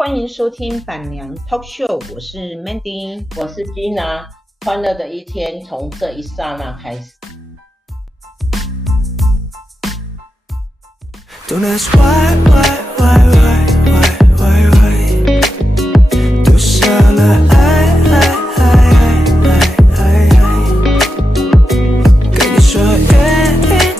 欢迎收听板娘 Talk Show，我是 Mandy，我是 Gina，欢乐的一天从这一刹那开始。Don't ask why, why, why, why, why, why, why.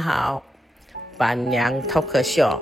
好，板娘 Talk Show。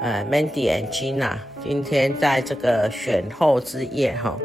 呃，Mandy and Gina 今天在这个选后之夜哈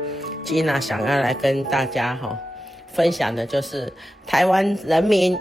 ，Gina 想要来跟大家哈分享的就是台湾人民，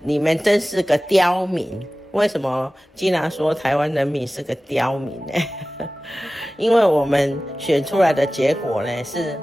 你们真是个刁民。为什么 Gina 说台湾人民是个刁民呢？因为我们选出来的结果呢，是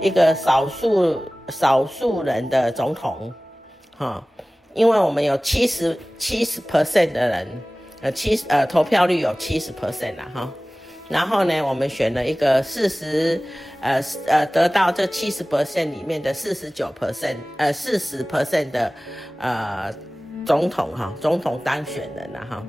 一个少数少数人的总统，哈，因为我们有七十七十 percent 的人。呃，七十呃，投票率有七十 percent 啦，哈，然后呢，我们选了一个四十，呃呃，得到这七十 percent 里面的四十九 percent，呃，四十 percent 的呃总统哈，总统当选人了哈，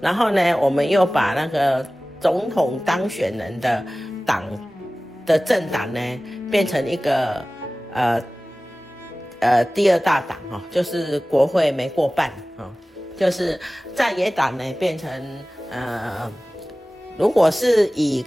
然后呢，我们又把那个总统当选人的党的政党呢，变成一个呃呃第二大党哈，就是国会没过半哈。就是在野党呢变成呃，如果是以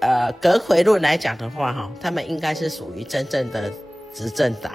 呃阁揆论来讲的话哈，他们应该是属于真正的执政党。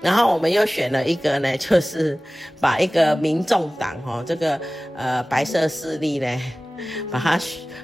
然后我们又选了一个呢，就是把一个民众党哈，这个呃白色势力呢，把它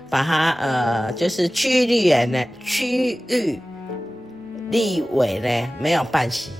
把它呃就是区域立委呢，区域立委呢没有半席。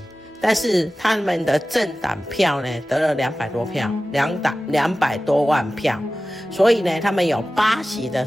但是他们的政党票呢，得了两百多票，两党两百多万票，所以呢，他们有八席的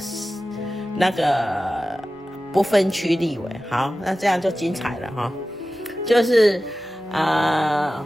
那个不分区立委。好，那这样就精彩了哈，就是呃，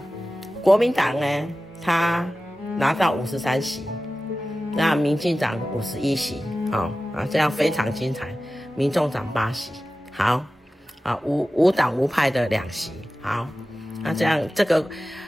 国民党呢，他拿到五十三席，那民进党五十一席，好啊，这样非常精彩。民众党八席，好啊，无无党无派的两席，好。那这样，这个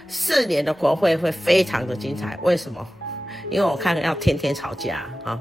四年的国会会非常的精彩。为什么？因为我看要天天吵架啊，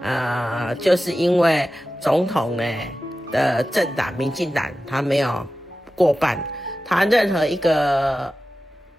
呃，就是因为总统呢的政党民进党他没有过半，他任何一个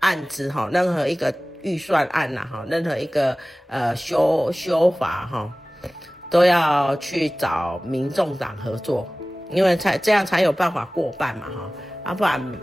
案子哈，任何一个预算案呐哈，任何一个呃修修法哈，都要去找民众党合作，因为才这样才有办法过半嘛哈，啊不然。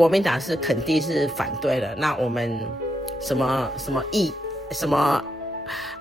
国民党是肯定是反对的，那我们什么什么议什么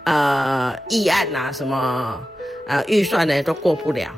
呃议案呐，什么呃预算呢都过不了。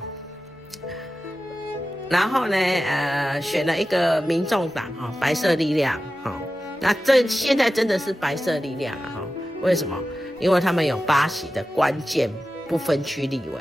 然后呢，呃，选了一个民众党哈，白色力量哈，那这现在真的是白色力量了哈？为什么？因为他们有八席的关键不分区立委。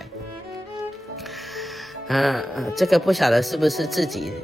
嗯、呃、嗯，这个不晓得是不是自己。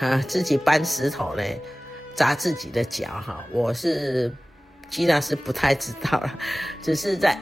哈，自己搬石头呢，砸自己的脚哈。我是，基本上是不太知道了，只是在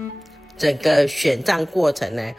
整个选战过程呢，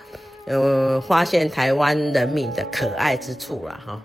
呃，发现台湾人民的可爱之处了哈。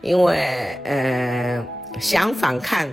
因为呃，想反抗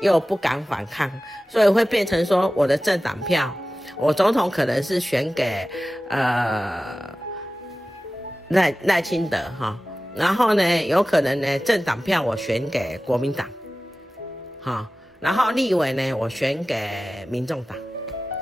又不敢反抗，所以会变成说，我的政党票，我总统可能是选给呃赖赖清德哈。然后呢，有可能呢，政党票我选给国民党，哈，然后立委呢，我选给民众党，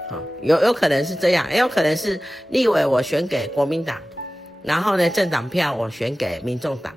哈，有有可能是这样，也有可能是立委我选给国民党，然后呢，政党票我选给民众党，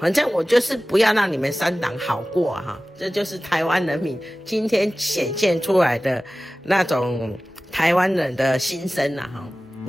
反正我就是不要让你们三党好过哈，这就是台湾人民今天显现出来的那种台湾人的心声啊哈，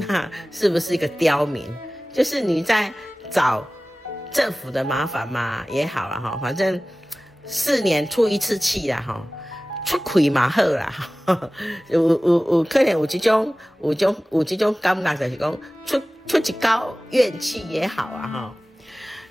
那是不是一个刁民？就是你在找。政府的麻烦嘛也好了哈，反正四年出一次气啦哈，出亏嘛好啦哈，有有有可能有这种有种有这种感觉就是讲出出一高怨气也好啊哈，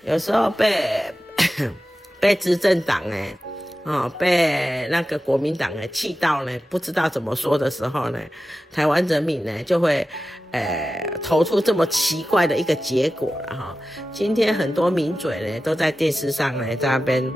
有时候被 被执政党诶哦，被那个国民党呢气到呢，不知道怎么说的时候呢，台湾人民呢就会，呃，投出这么奇怪的一个结果了哈。今天很多名嘴呢都在电视上呢在那边，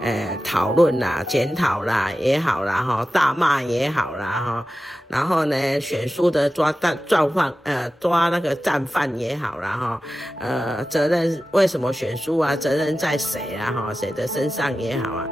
呃，讨论啦、检讨啦也好啦哈，大骂也好啦哈，然后呢选书的抓战战犯，呃，抓那个战犯也好啦哈，呃，责任为什么选书啊？责任在谁啊？哈，谁的身上也好啊。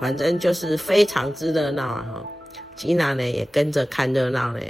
反正就是非常之热闹啊！哈，吉娜呢也跟着看热闹呢，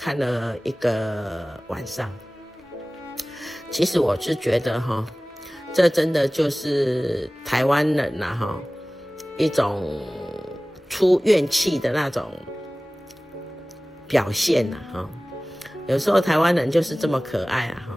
看了一个晚上。其实我是觉得哈，这真的就是台湾人呐哈，一种出怨气的那种表现呐哈。有时候台湾人就是这么可爱啊哈，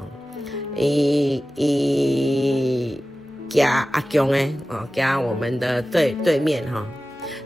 一一。加阿强诶，哦，加我们的对对面哈，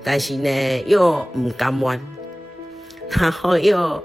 但是呢又唔甘愿，然后又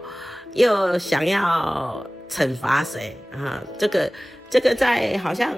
又想要惩罚谁啊？这个这个在好像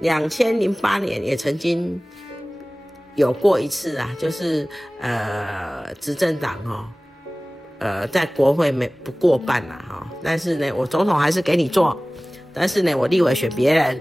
两千零八年也曾经有过一次啊，就是呃执政党哦，呃在国会没不过半了哈，但是呢我总统还是给你做，但是呢我立委选别人。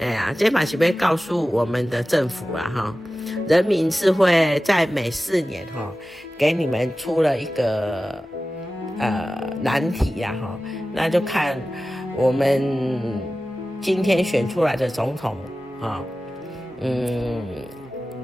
哎呀，这把是要告诉我们的政府啊，哈，人民是会在每四年哈，给你们出了一个呃难题呀，哈，那就看我们今天选出来的总统啊，嗯，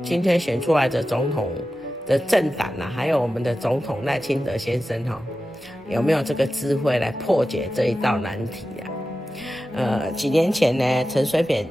今天选出来的总统的政党呐，还有我们的总统赖清德先生哈，有没有这个智慧来破解这一道难题呀？呃，几年前呢，陈水扁，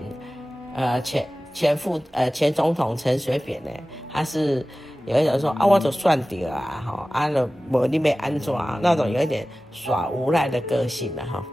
呃，前前副呃前总统陈水扁呢，他是有一种说啊，我就算掉啊，哈，啊，了无你没安装，那种有一点耍无赖的个性的哈，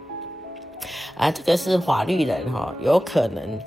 啊，这个是法律人哈，有可能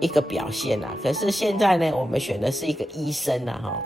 一个表现呐。可是现在呢，我们选的是一个医生呐，哈，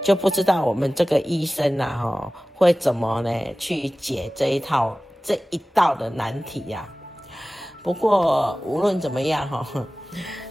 就不知道我们这个医生呐，哈，会怎么呢去解这一套这一道的难题呀？不过无论怎么样哈，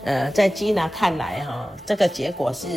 呃，在吉娜看来哈，这个结果是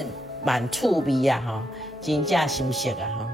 蛮触鼻呀哈，金价休息啊哈，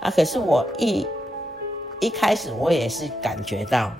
啊，可是我一一开始我也是感觉到，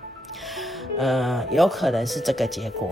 呃，有可能是这个结果，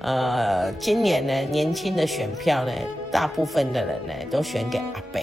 呃，今年呢，年轻的选票呢，大部分的人呢都选给阿伯，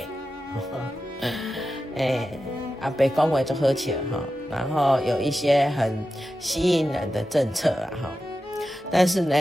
哎。啊，被恭维就喝起了哈，然后有一些很吸引人的政策啊哈，但是呢，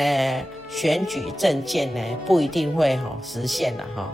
选举政见呢不一定会哈实现了哈，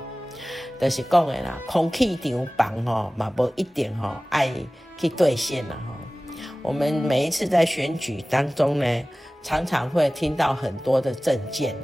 就是讲的啦，空气场绑哈嘛不一定哈爱去兑现了哈。我们每一次在选举当中呢，常常会听到很多的政见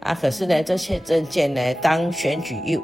哈，啊，可是呢，这些政见呢，当选举又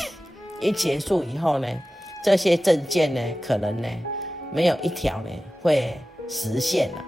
一结束以后呢。这些政见呢，可能呢，没有一条呢会实现了，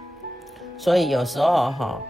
所以有时候哈，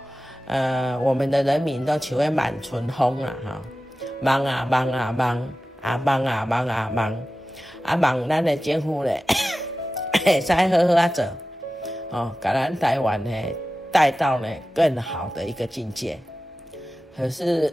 呃，我们的人民都求会满春风了哈，忙啊忙啊忙。啊忙啊忙啊忙。啊忙，咱的政府呢，会使好好啊做，哦，把咱台湾呢带到呢更好的一个境界，可是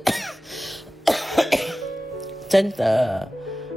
真的。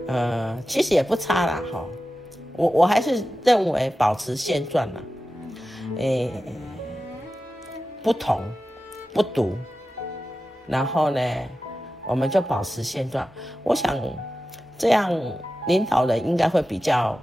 呃，其实也不差啦，哈，我我还是认为保持现状啦，诶，不同，不独，然后呢，我们就保持现状。我想这样领导人应该会比较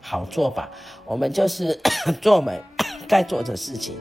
好做吧。我们就是 做我们 该做的事情，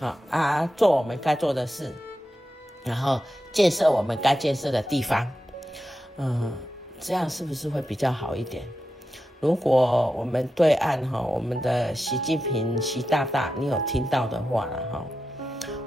好 啊，做我们该做的事，然后建设我们该建设的地方。嗯，这样是不是会比较好一点？如果我们对岸哈，我们的习近平习大大，你有听到的话了哈，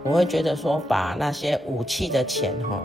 我会觉得说，把那些武器的钱哈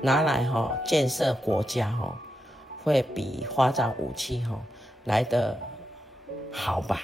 拿来哈建设国家哈，会比发展武器哈来得好吧？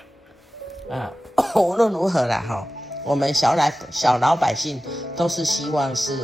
啊，无论如何啦哈，我们小来小老百姓都是希望是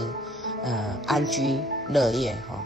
呃安居乐业哈。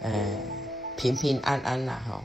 呃，平平安安啦，哈，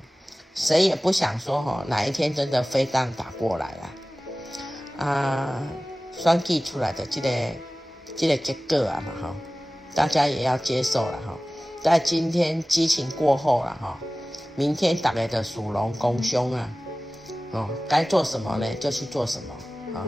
谁也不想说哈，哪一天真的飞弹打过来了，啊，选举出来的这个这个结果啊嘛哈，大家也要接受了哈。在今天激情过后了哈，明天大家的属龙公凶啊，哦，该做什么呢？就去做什么啊，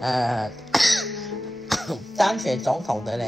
呃，当选总统的呢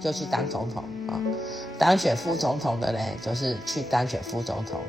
就去当总统啊，当选副总统的呢就是去当选副总统，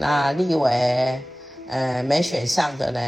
那立委呃没选上的呢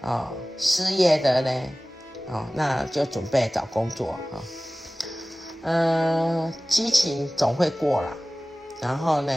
哦，失业的呢哦，那就准备找工作啊。呃，激情总会过了，然后呢，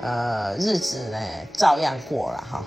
呃，日子呢照样过了哈。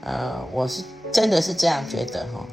呃，我是真的是这样觉得哈。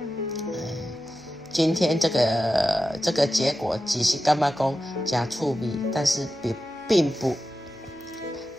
嗯，今天这个这个结果只是干嘛讲加触笔，但是并并不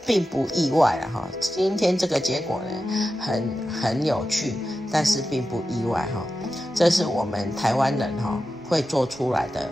并不意外了哈。今天这个结果呢，很很有趣，但是并不意外哈。这是我们台湾人哈会做出来的。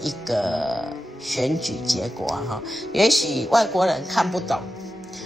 一个选举结果哈，也许外国人看不懂，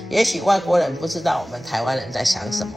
也许外国人不知道我们台湾人在想什么，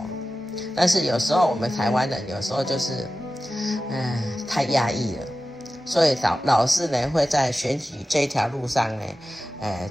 但是有时候我们台湾人有时候就是，嗯，太压抑了，所以老老是呢会在选举这条路上呢，呃，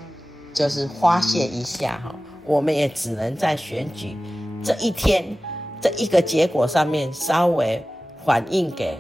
就是发泄一下哈，我们也只能在选举这一天这一个结果上面稍微反映给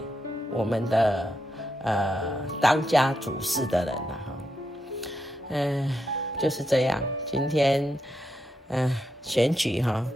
我们的。呃，当家主事的人了哈，嗯、就是这样。今天，嗯、选举哈，啊、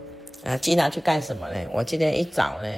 呃，经常去干什么呢？我今天一早呢，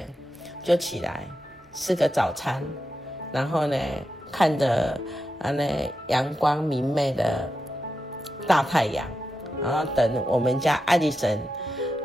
就起来吃个早餐，然后呢，看着啊那阳光明媚的大太阳，然后等我们家爱丽森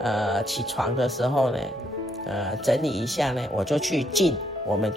呃起床的时候呢，呃，整理一下呢，我就去尽我们。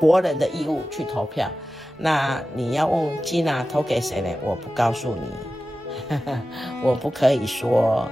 国人的义务去投票，那你要问吉娜投给谁呢？我不告诉你，我不可以说，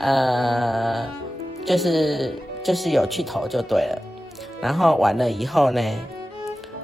呃，就是就是有去投就对了。然后完了以后呢，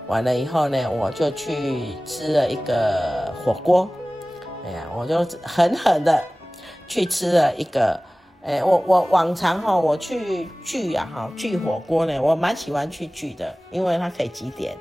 完了以后呢，我就去吃了一个火锅，哎呀，我就狠狠的去吃了一个。哎，我我往常哈，我去聚啊哈，聚火锅呢，我蛮喜欢去聚的，因为它可以几点，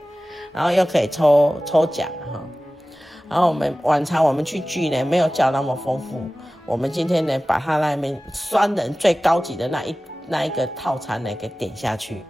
然后又可以抽抽奖哈。然后我们往常我们去聚呢，没有叫那么丰富。我们今天呢，把他那边双人最高级的那一那一个套餐呢给点下去，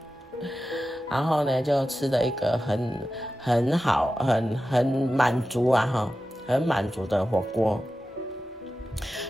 然后呢就吃了一个很很好、很很满足啊哈，很满足的火锅。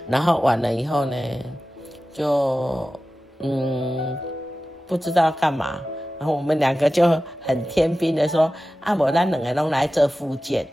然后完了以后呢。就嗯，不知道干嘛，然后我们两个就很天兵的说：“啊，我那两个都来这复健，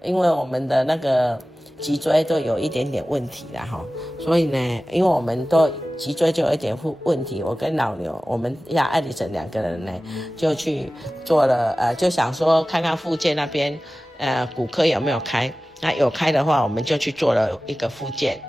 因为我们的那个脊椎都有一点点问题了哈，所以呢，因为我们都脊椎就有一点问题，我跟老牛，我们要艾丽森两个人呢，就去做了，呃，就想说看看复健那边，呃，骨科有没有开，那有开的话，我们就去做了一个复健。”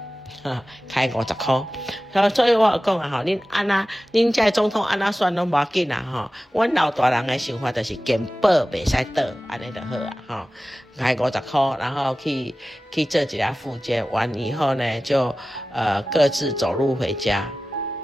啊，开五十块，所以我讲啊，吼，恁安那，恁在总统安那算拢无要紧啊，吼，阮老大人的想法就是健保袂使倒，安尼就好啊，吼，开五十块，然后去去做一下复健，完以后呢，就呃各自走路回家，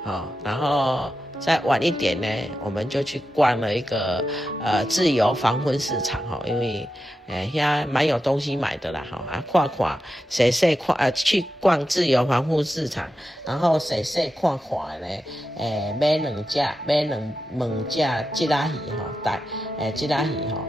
好，然后再晚一点呢，我们就去逛了一个呃自由黄昏市场，吼，因为。哎，遐蛮有东西买的啦，哈啊，看看，细细看，呃，去逛自由防护市场，然后细细看看咧，诶，买两只，买两两只吉拉鱼哈，带，诶，吉拉鱼哈，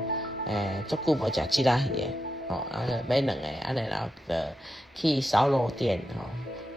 诶，足久无食吉拉鱼诶，哦，啊，买两个，安尼然后个去烧肉店哈，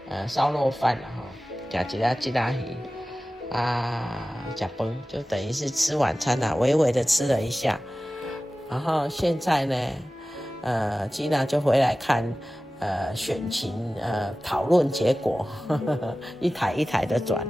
呃，烧肉饭啦哈，食一只吉拉鱼，啊，食饭就等于是吃晚餐啦，微微的吃了一下。然后现在呢，呃，吉娜就回来看，呃，选情，呃，讨论结果呵呵，一台一台的转。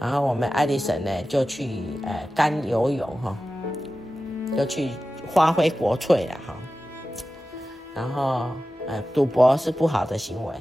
然后我们艾丽森呢，就去呃干游泳哈，就去发挥国粹了哈。然后呃，赌博是不好的行为。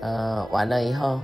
呃，完了以后，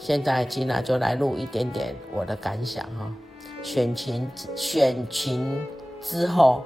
现在吉娜就来录一点点我的感想哈。选情选情之后，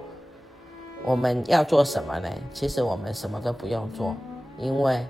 我们要做什么呢？其实我们什么都不用做，因为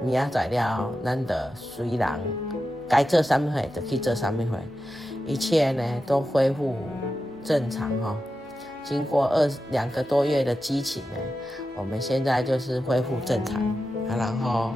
你要材料难得，虽然该做什么会就去做什么会，一切呢都恢复正常哈。经过二两个多月的激情呢，我们现在就是恢复正常。然后，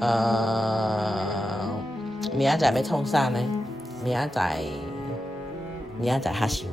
呃，明仔载要创啥呢？明仔载，明仔载哈想，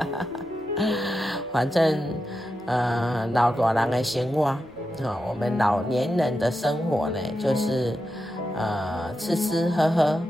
反正呃，老大人的生活啊，我们老年人的生活呢，就是呃，吃吃喝喝，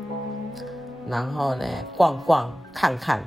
然后呢，逛逛看看。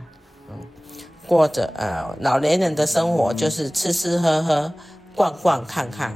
过着呃老年人的生活，就是吃吃喝喝、逛逛看看，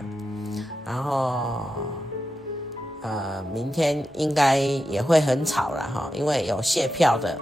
然后呃明天应该也会很吵了哈，因为有卸票的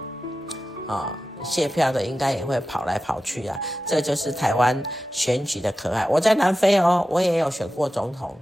啊，谢票的应该也会跑来跑去啊，这就是台湾选举的可爱。我在南非哦，我也有选过总统，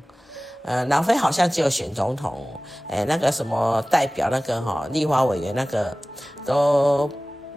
呃，南非好像只有选总统，哎，那个什么代表那个哈，立法委员那个都。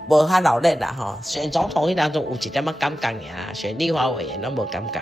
无哈老练啦吼，选总统一当中有一点么尴尬呀，选立法委员都无尴尬。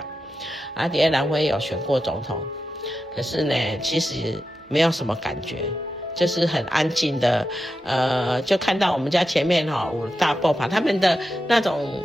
阿迪南非有选过总统，可是呢，其实没有什么感觉，就是很安静的，呃，就看到我们家前面哈五大爆棚，他们的那种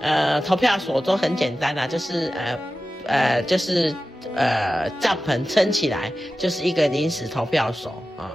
呃投票所都很简单啦，就是呃呃就是呃帐篷撑起来，就是一个临时投票所啊。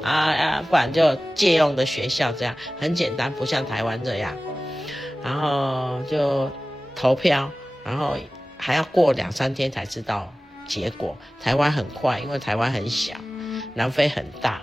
啊啊，不然就借用的学校这样很简单，不像台湾这样，然后就投票，然后还要过两三天才知道结果。台湾很快，因为台湾很小，南非很大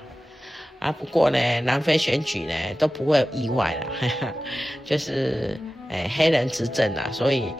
啊。不过呢，南非选举呢都不会意外了，就是诶黑人执政啦，所以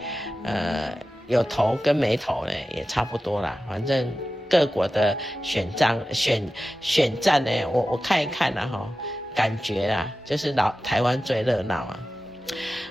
呃有投跟没投呢也差不多啦，反正。各国的选战选选战呢，我我看一看了哈，感觉啊，就是老台湾最热闹啊，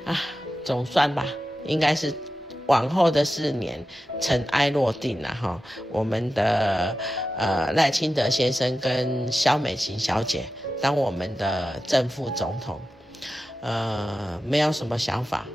啊，总算吧，应该是往后的四年尘埃落定了哈。我们的呃赖清德先生跟萧美琴小姐当我们的正副总统，呃，没有什么想法，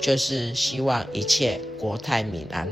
就是希望一切国泰民安，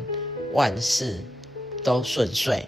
万事。都顺遂。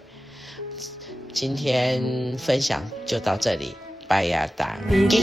今天分享就到这里，拜呀大。你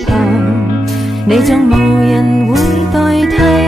将无人会代替，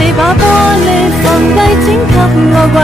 你把玻璃放低，请给我跪，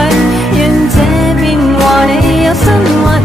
愿这变和你有新话题，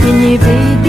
然而别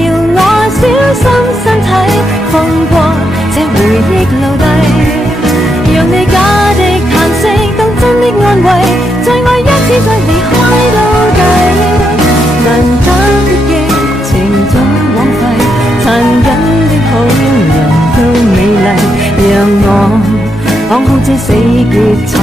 every.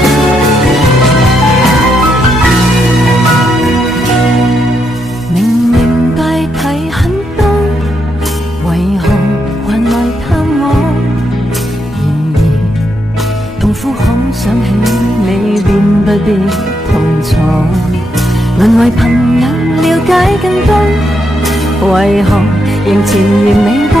仍缠绵未过？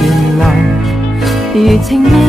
原来如情未。